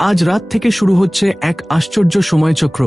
আজ রাত থেকে শুরু হচ্ছে এক আশ্চর্য সময়চক্র,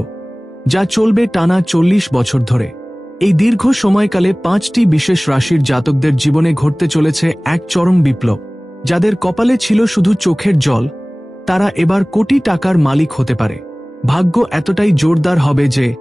যা চলবে টানা চল্লিশ বছর ধরে। এই দীর্ঘ সময়কালে পাঁচটি বিশেষ রাশির জাতকদের জীবনে ঘটতে চলেছে এক চরম বিপ্লব, যাদের কপালে ছিল শুধু চোখের জল, তারা এবার কোটি টাকার মালিক হতে পারে। ভাগ্য এতটাই জোরদার হবে যে,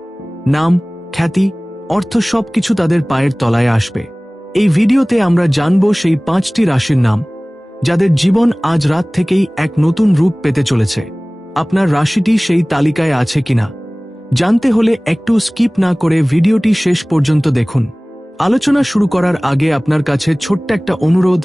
নাম, খ্যাতি, অর্থ সবকিছু তাদের পায়ের তলায় আসবে। এই ভিডিওতে আমরা জানব সেই পাঁচটি রাশির নাম। যাদের জীবন আজ রাত থেকেই এক নতুন রূপ পেতে চলেছে। আপনার রাশিটি সেই তালিকায় আছে কিনা? জানতে হলে একটু স্কিপ না করে ভিডিওটি শেষ পর্যন্ত দেখুন। আলোচনা শুরু করার আগে আপনার কাছে ছোট্ট একটা অনুরোধ।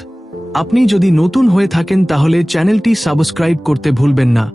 আপনি যদি নতুন হয়ে থাকেন তাহলে চ্যানেলটি সাবস্ক্রাইব করতে ভুলবেন না।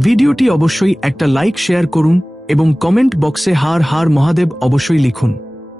ভিডিওটি অবশ্যই একটা লাইক শেয়ার করুন এবং কমেন্ট বক্সে হার হার মহাদেব অবশ্যই লিখুন।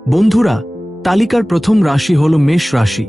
বন্ধুরা, তালিকার প্রথম রাশি হল মেষ রাশি।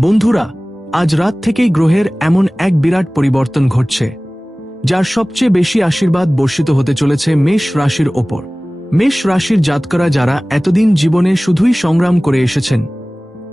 বন্ধুরা আজ রাত থেকেই গ্রহের এমন এক বিরাট পরিবর্তন ঘটছে, যার সবচেয়ে বেশি আশীর্বাদ বর্ষিত হতে চলেছে মেষ রাশির ওপর। মেষ রাশির জাতকরা যারা এতদিন জীবনে শুধুই সংগ্রাম করে এসেছেন,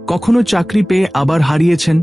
কখনো চাকরি পেয়ে আবার হারিয়েছেন,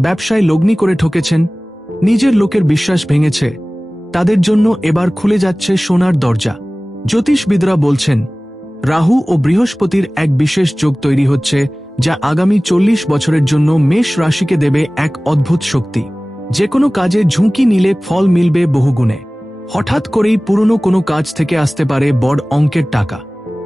ব্যবসায় লগ্নি করে ঠকেছেন, নিজের লোকের বিশ্বাস ভেঙেছে, তাদের জন্য এবার খুলে যাচ্ছে সোনার দরজা। জ্যোতিষবিদরা বলছেন, রাহু ও বৃহস্পতির এক বিশেষ যোগ তৈরি হচ্ছে যা আগামী চল্লিশ বছরের জন্য মেষ রাশিকে দেবে এক অদ্ভুত শক্তি। যে কোনো কাজে ঝুঁকি নিলে ফল মিলবে বহুগুণে। হঠাৎ করেই পুরনো কোনো কাজ থেকে আসতে পারে বড় অঙ্কের টাকা।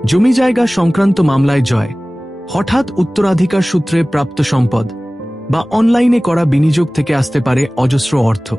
জমি জায়গা সংক্রান্ত মামলায় জয়। হঠাৎ উত্তরাধিকার সূত্রে প্রাপ্ত সম্পদ। বা অনলাইনে করা বিনিয়োগ থেকে আসতে পারে অজস্র অর্থ।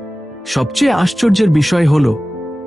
সবচেয়ে আশ্চর্যের বিষয় হল,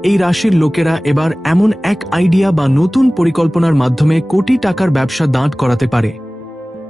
এই রাশির লোকেরা এবার এমন এক আইডিয়া বা নতুন পরিকল্পনার মাধ্যমে কোটি টাকার ব্যবসা দাঁড় করাতে পারে।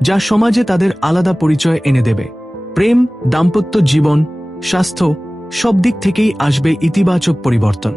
যা সমাজে তাদের আলাদা পরিচয় এনে দেবে। প্রেম, দাম্পত্য জীবন, স্বাস্থ্য সব দিক থেকেই আসবে ইতিবাচক পরিবর্তন।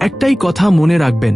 একটাই কথা মনে রাখবেন,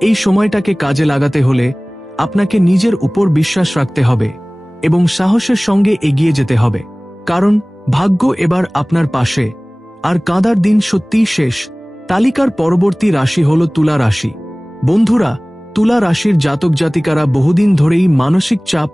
এই সময়টাকে কাজে লাগাতে হলে আপনাকে নিজের উপর বিশ্বাস রাখতে হবে এবং সাহসের সঙ্গে এগিয়ে যেতে হবে। কারণ ভাগ্য এবার আপনার পাশে, আর কাঁদার দিন সত্যিই শেষ। তালিকার পরবর্তী রাশি হল তুলা রাশি। বন্ধুরা, তুলা রাশির জাতক জাতিকারা বহুদিন ধরেই মানসিক চাপ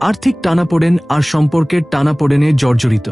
আর্থিক টানাপোড়েন আর সম্পর্কের টানাপোড়েনে জর্জরিত।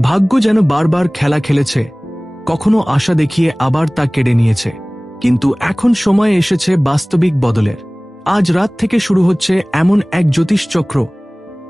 ভাগ্য যেন বারবার খেলা খেলেছে, কখনো আশা দেখিয়ে আবার তা কেড়ে নিয়েছে। কিন্তু এখন সময় এসেছে বাস্তবিক বদলের। আজ রাত থেকে শুরু হচ্ছে এমন এক জ্যোতিষচক্র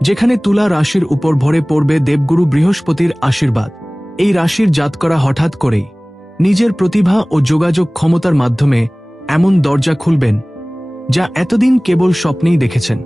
যেখানে তুলা রাশির উপর ভরে পড়বে দেবগুরু বৃহস্পতির আশীর্বাদ। এই রাশির জাত করা হঠাৎ করেই নিজের প্রতিভা ও যোগাযোগ ক্ষমতার মাধ্যমে এমন দরজা খুলবেন, যা এতদিন কেবল স্বপ্নেই দেখেছেন।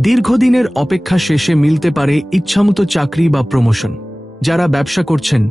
দীর্ঘদিনের অপেক্ষা শেষে মিলতে পারে ইচ্ছামতো চাকরি বা প্রমোশন। যারা ব্যবসা করছেন,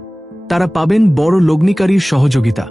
তারা পাবেন বড় লগ্নিকারীর সহযোগিতা।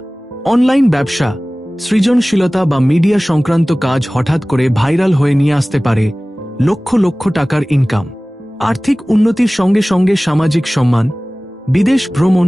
অনলাইন ব্যবসা, সৃজনশীলতা বা মিডিয়া সংক্রান্ত কাজ হঠাৎ করে ভাইরাল হয়ে নিয়ে আসতে পারে লক্ষ লক্ষ টাকার ইনকাম আর্থিক উন্নতির সঙ্গে সঙ্গে সামাজিক সম্মান, বিদেশ ভ্রমণ,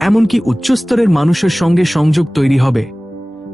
এমনকি উচ্চস্তরের মানুষের সঙ্গে সংযোগ তৈরি হবে,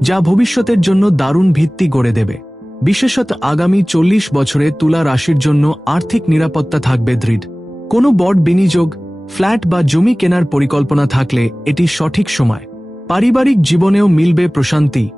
যা ভবিষ্যতের জন্য দারুণ ভিত্তি গড়ে দেবে। বিশেষত আগামী চল্লিশ বছরে তুলা রাশির জন্য আর্থিক নিরাপত্তা থাকবে দৃঢ়। কোনো বড় বিনিয়োগ, ফ্ল্যাট বা জমি কেনার পরিকল্পনা থাকলে এটি সঠিক সময়। পারিবারিক জীবনেও মিলবে প্রশান্তি,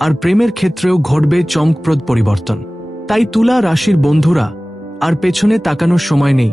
আর প্রেমের ক্ষেত্রেও ঘটবে চমকপ্রদ পরিবর্তন। তাই তুলা রাশির বন্ধুরা, আর পেছনে তাকানোর সময় নেই।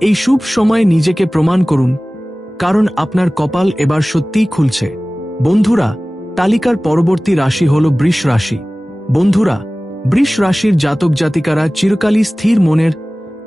এই শুভ সময়ে নিজেকে প্রমাণ করুন, কারণ আপনার কপাল এবার সত্যিই খুলছে। বন্ধুরা, তালিকার পরবর্তী রাশি হল বৃষ রাশি। বন্ধুরা বৃষ রাশির জাতক জাতিকারা চিরকালই স্থির মনের,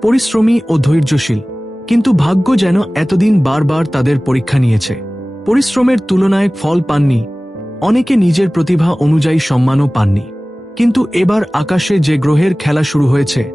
পরিশ্রমী ও ধৈর্যশীল। কিন্তু ভাগ্য যেন এতদিন বারবার তাদের পরীক্ষা নিয়েছে। পরিশ্রমের তুলনায় ফল পাননি। অনেকে নিজের প্রতিভা অনুযায়ী সম্মানও পাননি। কিন্তু এবার আকাশে যে গ্রহের খেলা শুরু হয়েছে,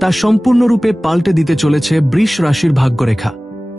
তা সম্পূর্ণরূপে পাল্টে দিতে চলেছে বৃষ রাশির ভাগ্যরেখা।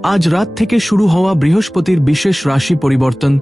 আজ রাত থেকে শুরু হওয়া বৃহস্পতির বিশেষ রাশি পরিবর্তন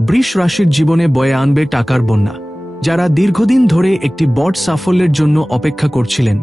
বৃষ রাশির জীবনে বয়ে আনবে টাকার বন্যা। যারা দীর্ঘদিন ধরে একটি বট সাফল্যের জন্য অপেক্ষা করছিলেন।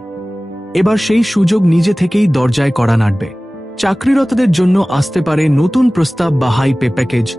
এবার সেই সুযোগ নিজে থেকেই দরজায় করা নাড়বে। চাকরিরতদের জন্য আসতে পারে নতুন প্রস্তাব বা হাই পে প্যাকেজ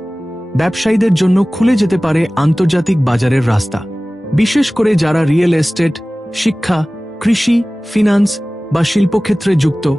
ব্যবসায়ীদের জন্য খুলে যেতে পারে আন্তর্জাতিক বাজারের রাস্তা। বিশেষ করে যারা রিয়েল এস্টেট শিক্ষা, কৃষি ফিনান্স বা শিল্পক্ষেত্রে যুক্ত,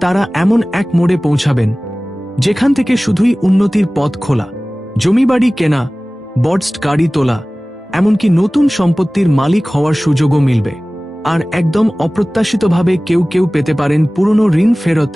তারা এমন এক মোড়ে পৌঁছাবেন, যেখান থেকে শুধুই উন্নতির পথ খোলা। জমিবাড়ি কেনা, বডস্ট গাড়ি তোলা এমনকি নতুন সম্পত্তির মালিক হওয়ার সুযোগও মিলবে। আর একদম অপ্রত্যাশিতভাবে কেউ কেউ পেতে পারেন পুরনো ঋণ ফেরত,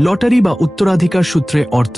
লটারি বা উত্তরাধিকার সূত্রে অর্থ।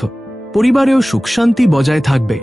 পরিবারেও সুখ শান্তি বজায় থাকবে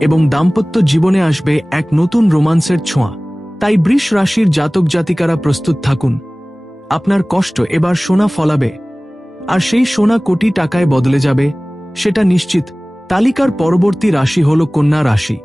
এবং দাম্পত্য জীবনে আসবে এক নতুন রোমান্সের ছোঁয়া। তাই বৃষ রাশির জাতক জাতিকারা প্রস্তুত থাকুন। আপনার কষ্ট এবার সোনা ফলাবে, আর সেই সোনা কোটি টাকায় বদলে যাবে, সেটা নিশ্চিত। তালিকার পরবর্তী রাশি হল কন্যা রাশি।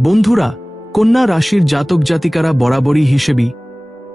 বন্ধুরা কন্যা রাশির জাতক জাতিকারা বরাবরই হিসেবেই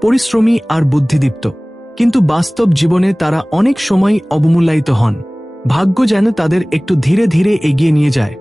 পরিশ্রমী আর বুদ্ধিদীপ্ত। কিন্তু বাস্তব জীবনে তারা অনেক সময় অবমূল্যায়িত হন। ভাগ্য যেন তাদের একটু ধীরে ধীরে এগিয়ে নিয়ে যায়।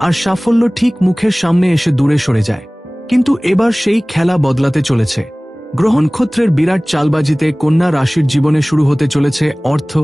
আর সাফল্য ঠিক মুখের সামনে এসে দূরে সরে যায়। কিন্তু এবার সেই খেলা বদলাতে চলেছে। গ্রহণক্ষত্রের বিরাট চালবাজিতে কন্যা রাশির জীবনে শুরু হতে চলেছে অর্থ,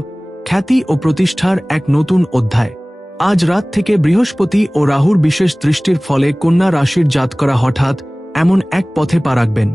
খ্যাতি ও প্রতিষ্ঠার এক নতুন অধ্যায়। আজ রাত থেকে বৃহস্পতি ও রাহুর বিশেষ দৃষ্টির ফলে কন্যা রাশির জাত করা হঠাৎ এমন এক পথে পা রাখবেন,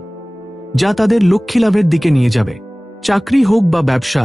যা তাদের লক্ষ্মী লাভের দিকে নিয়ে যাবে। চাকরি হোক বা ব্যবসা,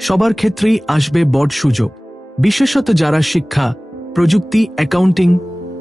সবার ক্ষেত্রেই আসবে বড় সুযোগ। বিশেষত যারা শিক্ষা, প্রযুক্তি, অ্যাকাউন্টিং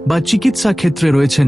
বা চিকিৎসা ক্ষেত্রে রয়েছেন,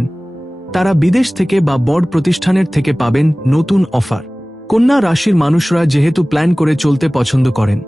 তারা বিদেশ থেকে বা বড় প্রতিষ্ঠানের থেকে পাবেন নতুন অফার। কন্যা রাশির মানুষরা যেহেতু প্ল্যান করে চলতে পছন্দ করেন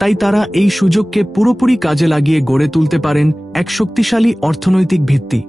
তাই তারা এই সুযোগকে পুরোপুরি কাজে লাগিয়ে গড়ে তুলতে পারেন এক শক্তিশালী অর্থনৈতিক ভিত্তি।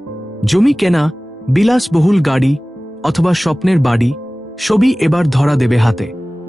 জমি কেনা, বিলাসবহুল গাড়ি অথবা স্বপ্নের বাড়ি, সবই এবার ধরা দেবে হাতে।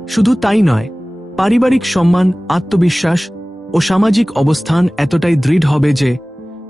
শুধু তাই নয়, পারিবারিক সম্মান, আত্মবিশ্বাস ও সামাজিক অবস্থান এতটাই দৃঢ় হবে যে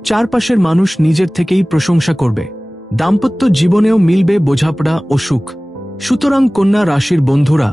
চারপাশের মানুষ নিজের থেকেই প্রশংসা করবে। দাম্পত্য জীবনেও মিলবে বোঝাপড়া ও সুখ। সুতরাং কন্যা রাশির বন্ধুরা,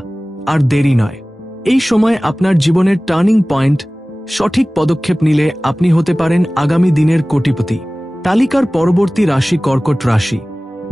আর দেরি নয়। এই সময় আপনার জীবনের টার্নিং পয়েন্ট, সঠিক পদক্ষেপ নিলে আপনি হতে পারেন আগামী দিনের কোটিপতি। তালিকার পরবর্তী রাশি কর্কট রাশি।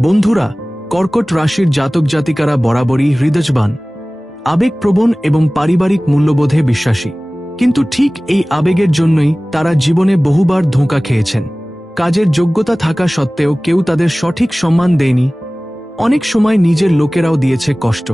বন্ধুরা, কর্কট রাশির জাতক জাতিকারা বরাবরই হৃদয়বান, আবেগপ্রবণ এবং পারিবারিক মূল্যবোধে বিশ্বাসী। কিন্তু ঠিক এই আবেগের জন্যই তারা জীবনে বহুবার ধোঁকা খেয়েছেন। কাজের যোগ্যতা থাকা সত্ত্বেও কেউ তাদের সঠিক সম্মান দেয়নি। অনেক সময় নিজের লোকেরাও দিয়েছে কষ্ট।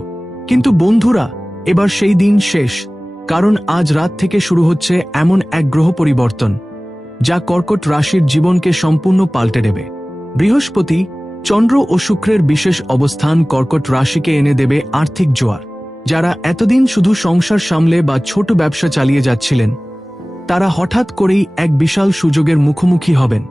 কিন্তু বন্ধুরা এবার সেই দিন শেষ, কারণ আজ রাত থেকে শুরু হচ্ছে এমন এক গ্রহ পরিবর্তন, যা কর্কট রাশির জীবনকে সম্পূর্ণ পাল্টে দেবে। বৃহস্পতি, চন্দ্র ও শুক্রের বিশেষ অবস্থান কর্কট রাশিকে এনে দেবে আর্থিক জোয়ার। যারা এতদিন শুধু সংসার সামলে বা ছোট ব্যবসা চালিয়ে যাচ্ছিলেন, তারা হঠাৎ করেই এক বিশাল সুযোগের মুখোমুখি হবেন।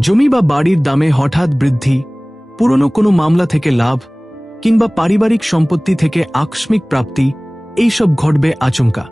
জমি বা বাড়ির দামে হঠাৎ বৃদ্ধি, পুরনো কোনো মামলা থেকে লাভ, কিংবা পারিবারিক সম্পত্তি থেকে আকস্মিক প্রাপ্তি এইসব ঘটবে আচমকা।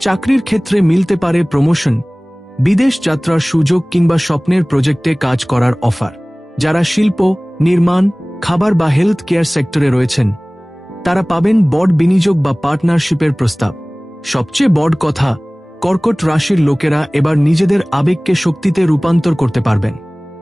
চাকরির ক্ষেত্রে মিলতে পারে প্রমোশন বিদেশ যাত্রার সুযোগ কিংবা স্বপ্নের প্রজেক্টে কাজ করার অফার যারা শিল্প, নির্মাণ, খাবার বা হেলথ কেয়ার সেক্টরে রয়েছেন, তারা পাবেন বড় বিনিয়োগ বা পার্টনারশিপের প্রস্তাব। সবচেয়ে বড় কথা, কর্কট রাশির লোকেরা এবার নিজেদের আবেগকে শক্তিতে রূপান্তর করতে পারবেন।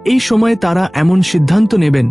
এই সময়ে তারা এমন সিদ্ধান্ত নেবেন,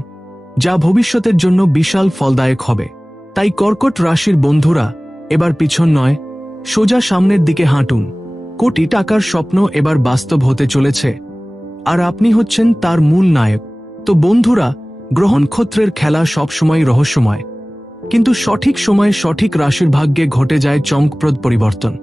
যা ভবিষ্যতের জন্য বিশাল ফলদায়ক হবে। তাই কর্কট রাশির বন্ধুরা এবার পিছন নয়, সোজা সামনের দিকে হাঁটুন। কোটি টাকার স্বপ্ন এবার বাস্তব হতে চলেছে। আর আপনি হচ্ছেন তার মূল নায়ক। তো বন্ধুরা, গ্রহণক্ষত্রের খেলা সবসময় রহস্যময়। কিন্তু সঠিক সময়ে সঠিক রাশির ভাগ্যে ঘটে যায় চমকপ্রদ পরিবর্তন।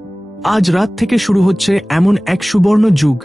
আজ রাত থেকে শুরু হচ্ছে এমন এক সুবর্ণ যুগ,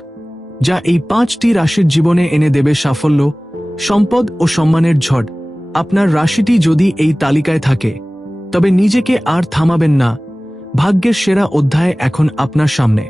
যা এই পাঁচটি রাশির জীবনে এনে দেবে সাফল্য, সম্পদ ও সম্মানের ঝড়। আপনার রাশিটি যদি এই তালিকায় থাকে তবে নিজেকে আর থামাবেন না। ভাগ্যের সেরা অধ্যায় এখন আপনার সামনে।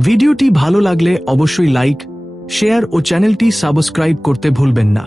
ভিডিওটি ভালো লাগলে অবশ্যই লাইক, শেয়ার ও চ্যানেলটি সাবস্ক্রাইব করতে ভুলবেন না।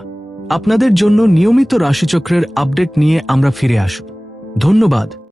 আপনাদের জন্য নিয়মিত রাশিচক্রের আপডেট নিয়ে আমরা ফিরে আসব। ধন্যবাদ।